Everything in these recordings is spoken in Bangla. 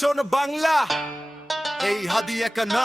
শোন বাংলা, এই হাদি একা না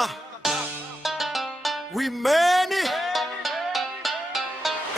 উই মেনি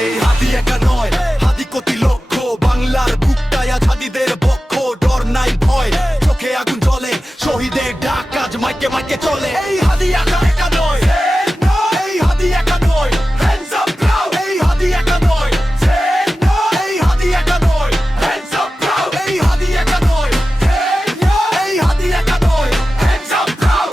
এই হাদি একা নয় হাদি কোটি লক্ষ, বাংলার বুকটায় আজ হাদিদের পক্ষ ডর নাই ভয়। চোখে আগুন জ্বলে, শহীদের ডাক কাজ মাইকে মাইকে চলে। এই হাদি একা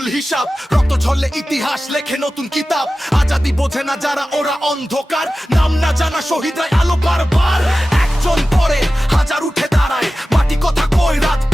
ভুল হিসাব। রক্ত ঝরলে ইতিহাস লেখে নতুন কিতাব। আজাদি বোঝে না যারা, ওরা অন্ধকার। নাম না জানা শহীদরাই আলো বারবার। একজন পরে, হাজার উঠে দাঁড়ায়। মাটি কথা কই রাত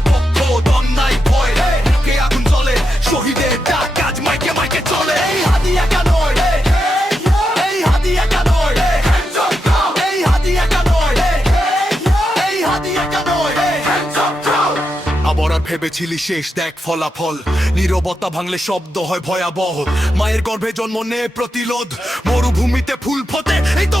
ভেবেছিলি শেষ দেখ ফলাফল। নিরবতা ভাঙলে শব্দ হয় ভয়াবহ। মায়ের গর্ভে জন্ম নে প্রতিরোধ। মরুভূমিতে ফুল ফোটে, এই তো